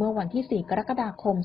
เมื่อวันที่ 4 กรกฎาคม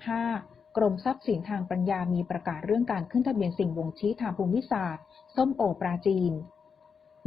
2565 กรมทรัพย์สินทางปัญญามีประกาศเรื่องการขึ้นทะเบียนสิ่งบ่งชี้ทางภูมิศาสตร์ ส้มโอปราจีน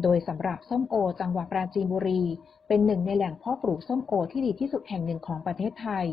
โดยสำหรับส้มโอ จังหวัดปราจีนบุรี เป็นหนึ่งในแหล่งเพาะปลูกส้มโอที่ดีที่สุดแห่งหนึ่งของประเทศไทย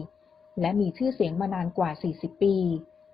และมีชื่อเสียงมานานกว่า 40 ปี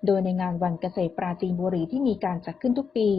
โดยในงานวันเกษตรปราจีนบุรีที่มีการจัดขึ้นทุกปี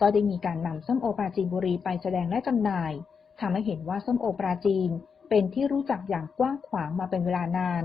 ก็ได้มีการนำส้มโอปราจีนบุรีไปแสดงและจำหน่ายทำให้เห็นว่าส้มโอปราจีน เป็นที่รู้จักอย่างกว้างขวางมาเป็นเวลานาน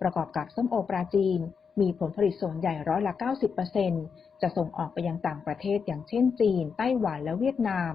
ประกอบกับส้มโอปราจีน มีผลผลิตส่วนใหญ่ร้อยละ 90%จะส่งออกไปยังต่างประเทศอย่างเช่นจีน ไต้หวันและเวียดนาม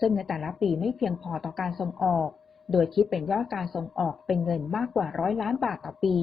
ซึ่งในแต่ละปีไม่เพียงพอต่อการส่งออก โดยคิดเป็นยอดการส่งออกเป็นเงินมากกว่าร้อยล้านบาทต่อปี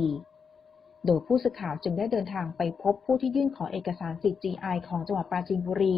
โดยผู้สื่อข่าวจึงได้เดินทางไปพบผู้ที่ยื่นขอเอกสารสิทธิ์ GI ของจังหวัดปราจีนบุรี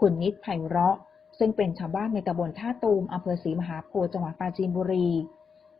คุณนิดไพเราะ ซึ่งเป็นชาวบ้านในตำบลท่าตูมอำเภอศรีมหาโพธิ์จังหวัดปราจีนบุรี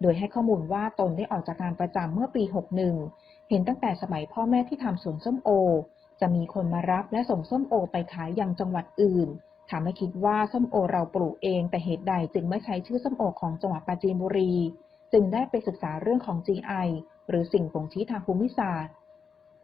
โดยให้ข้อมูลว่าตนได้ออกจากงานประจำเมื่อปี 61 เห็นตั้งแต่สมัยพ่อแม่ที่ทำสวนส้มโอ จะมีคนมารับและส่งส้มโอไปขายยังจังหวัดอื่นทำให้คิดว่าส้มโอเราปลูกเอง แต่เหตุใดจึงไม่ใช้ชื่อส้มโอของจังหวัดปราจีนบุรี จึงได้ไปศึกษาเรื่องของ GI หรือสิ่งบ่งชี้ทางภูมิศาสตร์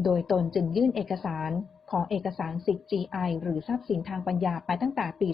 โดยตนจึงยื่นเอกสารของเอกสารสิทธิ์ GI หรือทรัพย์สินทางปัญญาไปตั้งแต่ปี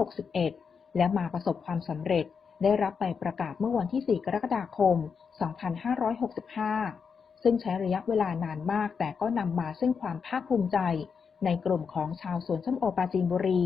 2561 และมาประสบความสำเร็จ ได้รับใบประกาศเมื่อวันที่ 4 กรกฎาคม 2565 ซึ่งใช้ระยะเวลานานมากแต่ก็นำมาซึ่งความภาคภูมิใจ ในกลุ่มของชาวสวนส้มโอปราจีนบุรี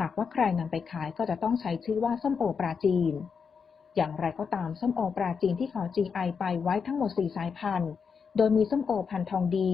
หากว่าใครนำไปขายก็จะต้องใช้ชื่อว่าส้มโอปราจีน อย่างไรก็ตามส้มโอปราจีนที่ขอ GI ไปไว้ทั้งหมด 4 สายพันธุ์ โดยมีส้มโอพันธุ์ทองดี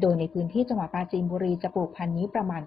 โดยในพื้นที่จังหวัดปราจีนบุรีจะปลูกพันธุ์นี้ประมาณ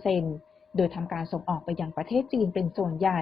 99%โดยทำการส่งออกไปยังประเทศจีนเป็นส่วนใหญ่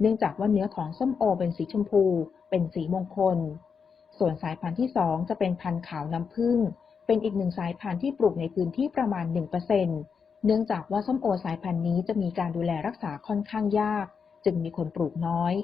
เนื่องจากว่าเนื้อของส้มโอเป็นสีชมพู เป็นสีมงคล ส่วนสายพันธุ์ที่ 2 จะเป็นพันธุ์ขาวน้ำผึ้ง เป็นอีกหนึ่งสายพันธุ์ที่ปลูกในพื้นที่ประมาณ 1%เนื่องจากว่าส้มโอสายพันธุ์นี้จะมีการดูแลรักษาค่อนข้างยาก จึงมีคนปลูกน้อย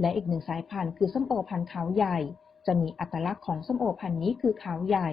และอีกหนึ่งสายพันธุ์คือส้มโอพันธุ์ขาวใหญ่ จะมีอัตลักษณ์ของส้มโอพันธุ์นี้คือขาวใหญ่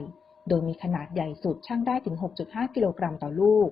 โดยมีขนาดใหญ่สุดช่างได้ถึง 6.5 กิโลกรัมต่อลูก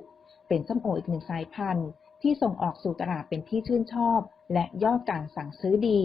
เป็นส้มโออีกหนึ่งสายพันธุ์ ที่ส่งออกสู่ตลาดเป็นที่ชื่นชอบ และยอดการสั่งซื้อดี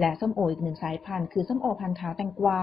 และส้มโออีกหนึ่งสายพันธุ์คือส้มโอพันธุ์ขาวแตงกวา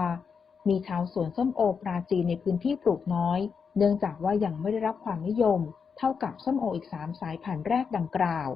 มีชาวสวนส้มโอปราจีนในพื้นที่ปลูกน้อย เนื่องจากว่ายังไม่ได้รับความนิยม เท่ากับส้มโออีก3สายพันธุ์แรกดังกล่าว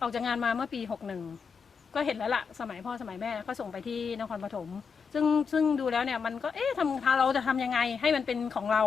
ออกจากงานมาเมื่อปี 61 ก็เห็นแล้วละสมัยพ่อสมัยแม่ก็ส่งไปที่นครปฐมซึ่งซึ่งดูแล้วเนี่ยมันก็เอ๊ะทำทางเราจะทำยังไงให้มันเป็นของเรา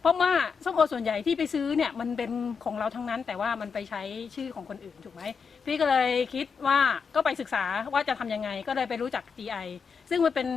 เพราะว่าส้มโอส่วนใหญ่ที่ไปซื้อเนี่ยมันเป็นของเราทั้งนั้น แต่ว่ามันไปใช้ชื่อของคนอื่นถูกไหมพี่ก็เลยคิดว่าก็ไปศึกษาว่าจะทำยังไง ก็เลยไปรู้จัก GI ซึ่งมันเป็น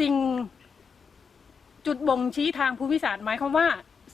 สิ่งจุดบ่งชี้ทางภูมิศาสตร์หมายความว่า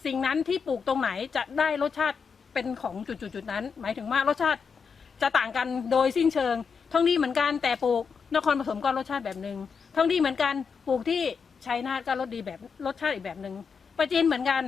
สิ่งนั้นที่ปลูกตรงไหนจะได้รสชาติเป็นของจุดๆๆนั้น หมายถึงว่ารสชาติ จะต่างกันโดยสิ้นเชิงท้องดีเหมือนกันแต่ปลูกนครปฐมก็รสชาติแบบหนึ่งท้องดีเหมือนกันปลูกที่ชัยนาทก็รสดีแบบรสชาติอีกแบบหนึ่งประจีนเหมือนกัน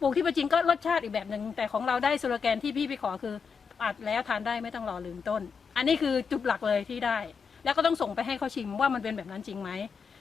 ปลูกที่ประจีนก็รสชาติอีกแบบหนึ่งแต่ของเราได้สโลแกนที่พี่ไปขอคืออัดแล้วทานได้ไม่ต้องรอลืมต้น อันนี้คือจุดหลักเลยที่ได้ แล้วก็ต้องส่งไปให้เขาชิมว่ามันเป็นแบบนั้นจริงไหม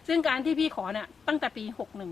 ซึ่งการที่พี่ขอเนี่ยตั้งแต่ปี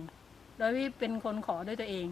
61โดยพี่เป็นคนขอด้วยตัวเอง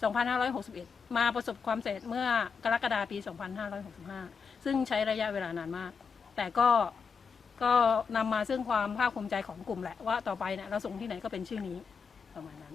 2561 มาประสบความสำเร็จเมื่อกรกฎาปี 2565 ซึ่งใช้ระยะเวลานานมาก แต่ก็ก็นำมาซึ่งความภาคภูมิใจของกลุ่มแหละว่าต่อไปเนี่ยเราส่งที่ไหนก็เป็นชื่อนี้ประมาณนั้น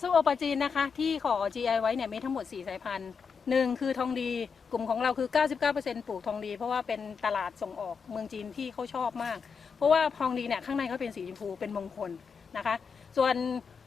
ส้มโอปาจีนนะคะ ที่ขอ GI ไว้เนี่ยมีทั้งหมด 4 สายพันธุ์หนึ่งคือทองดีกลุ่มของเราคือ 99%ปลูกทองดี เพราะว่าเป็นตลาดส่งออกเมืองจีนที่เขาชอบมาก เพราะว่าทองดีเนี่ยข้างในเขาเป็นสีชมพูเป็นมงคลนะคะ ส่วน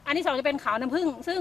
อันที่สองจะเป็นขาวน้ำผึ้งซึ่ง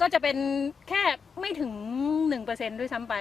ก็จะเป็นแค่ไม่ถึงหนึ่งเปอร์เซ็นด้วยซ้ำไป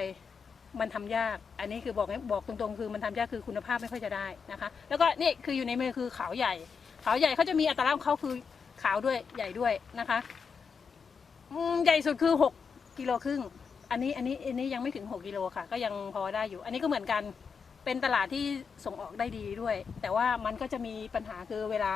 มันทำยาก อันนี้คือบอกบอกตรงๆ คือมันทำยากคือคุณภาพไม่ค่อยจะได้นะคะ แล้วก็นี่คืออยู่ในมือคือขาวใหญ่ ขาวใหญ่เขาจะมีอัตราของเขาคือขาวด้วยใหญ่ด้วยนะคะอืมใหญ่สุดคือหกกิโลครึ่ง อันนี้อันนี้อันนี้ยังไม่ถึงหกกิโลค่ะ ก็ยังพอได้อยู่ อันนี้ก็เหมือนกันเป็นตลาดที่ส่งออกได้ดีด้วย แต่ว่ามันก็จะมีปัญหาคือเวลา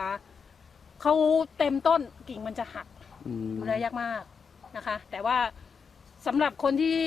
เขาเต็มต้นกิ่งมันจะหักอืมดูแลยากมาก นะคะ แต่ว่าสำหรับคนที่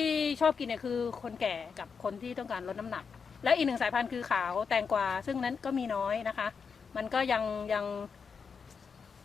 ชอบกินเนี่ยคือคนแก่กับคนที่ต้องการลดน้ำหนัก และอีกหนึ่งสายพันธุ์คือขาวแตงกวาซึ่งนั้นก็มีน้อยนะคะ มันก็ยังยัง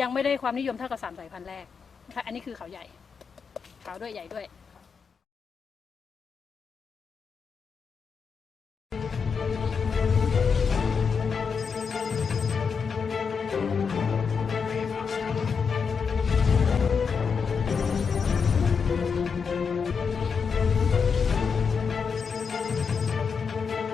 ยังไม่ได้ความนิยมเท่ากับสามสายพันธุ์แรกนะคะอันนี้คือขาวใหญ่ขาวด้วยใหญ่ด้วย